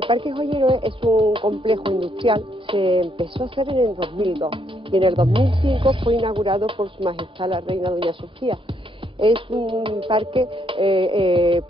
El Parque Joyero es un complejo industrial, se empezó a hacer en el 2002 y en el 2005 fue inaugurado por Su Majestad la Reina Doña Sofía. Es un parque eh, eh,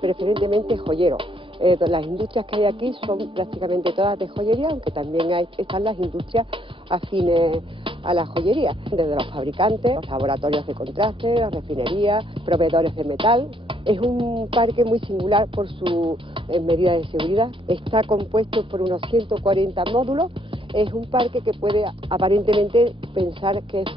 preferentemente joyero. Eh, las industrias que hay aquí son prácticamente todas de joyería, aunque también hay, están las industrias afines a la joyería, desde los fabricantes, los laboratorios de contraste, las refinerías, proveedores de metal. Es un parque muy singular por su eh, medida de seguridad. Está compuesto por unos 140 módulos. Es un parque que puede aparentemente pensar que es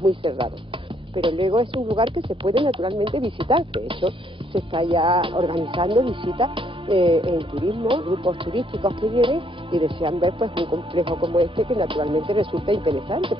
muy cerrado pero luego es un lugar que se puede naturalmente visitar. De hecho, se está ya organizando visitas eh, en turismo, grupos turísticos que vienen y desean ver pues un complejo como este que naturalmente resulta interesante.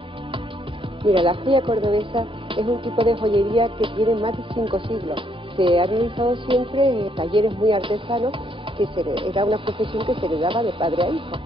Mira, la joya cordobesa es un tipo de joyería que tiene más de cinco siglos. Se ha realizado siempre en talleres muy artesanos, que era una profesión que se le daba de padre a hijo.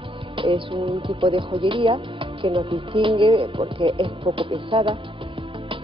Es un tipo de joyería que nos distingue porque es poco pesada,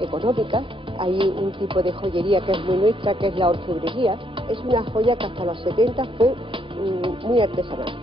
económica. Hay un tipo de joyería que es muy nuestra, que es la orfebrería. Es una joya que hasta los 70 fue mm, muy artesanal.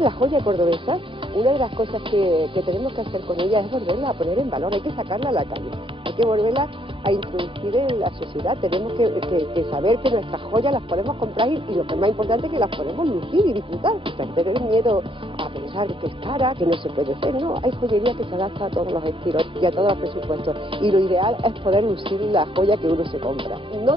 La joya cordobesa, una de las cosas que, tenemos que hacer con ella es volverla a poner en valor, hay que sacarla a la calle, hay que volverla a introducir en la sociedad. Tenemos que, saber que nuestras joyas las podemos comprar y, lo que es más importante es que las podemos lucir y disfrutar, sin tener miedo a pensar que es cara, que no se puede hacer. No, hay joyería que se adapta a todos los estilos y a todos los presupuestos. Y lo ideal es poder lucir la joya que uno se compra. No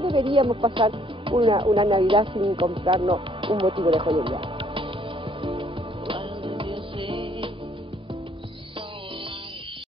deberíamos pasar una, una Navidad sin comprarnos un motivo de joyería.